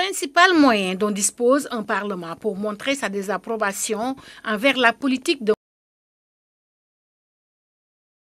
principal moyen dont dispose un Parlement pour montrer sa désapprobation envers la politique de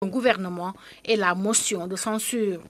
gouvernement est la motion de censure,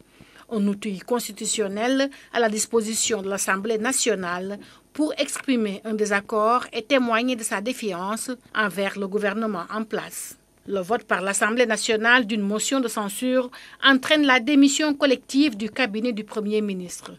un outil constitutionnel à la disposition de l'Assemblée nationale pour exprimer un désaccord et témoigner de sa défiance envers le gouvernement en place. Le vote par l'Assemblée nationale d'une motion de censure entraîne la démission collective du cabinet du Premier ministre.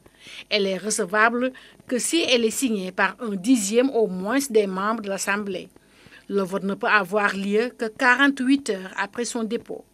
Elle est recevable que si elle est signée par un dixième au moins des membres de l'Assemblée. Le vote ne peut avoir lieu que 48 heures après son dépôt.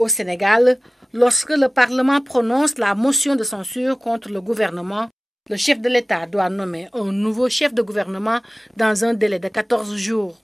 Au Sénégal, lorsque le Parlement prononce la motion de censure contre le gouvernement, le chef de l'État doit nommer un nouveau chef de gouvernement dans un délai de 14 jours.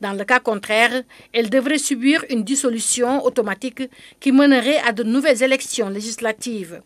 Dans le cas contraire, elle devrait subir une dissolution automatique qui mènerait à de nouvelles élections législatives.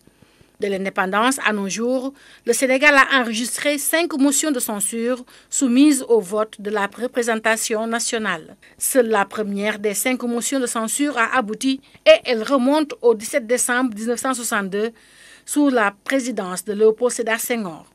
De l'indépendance à nos jours, le Sénégal a enregistré cinq motions de censure soumises au vote de la représentation nationale. Seule la première des cinq motions de censure a abouti et elle remonte au 17 décembre 1962 sous la présidence de Léopold Sédar Senghor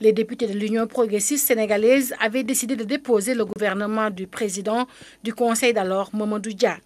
les députés de l'Union progressiste sénégalaise avaient décidé de déposer le gouvernement du président du Conseil d'alors, Mamadou Dia.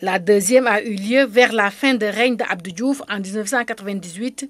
La deuxième a eu lieu vers la fin de règne d'Abdou Diouf en 1998,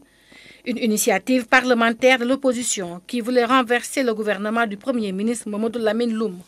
une initiative parlementaire de l'opposition qui voulait renverser le gouvernement du Premier ministre Mamadou Lamine Loum.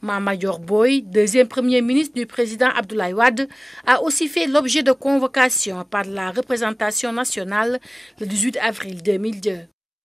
Mama Boy, deuxième Premier ministre du président Abdoulaye Wade, a aussi fait l'objet de convocation par la représentation nationale le 18 avril 2002.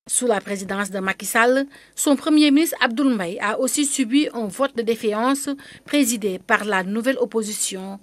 Sous la présidence de Macky Sall, son premier ministre Abdoul a aussi subi un vote de défiance présidé par la nouvelle opposition,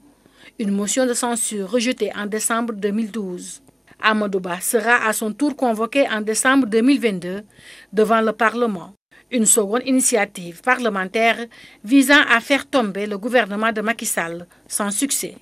une motion de censure rejetée en décembre 2012. Amadouba sera à son tour convoqué en décembre 2022 devant le Parlement. Une seconde initiative parlementaire visant à faire tomber le gouvernement de Macky Sall sans succès.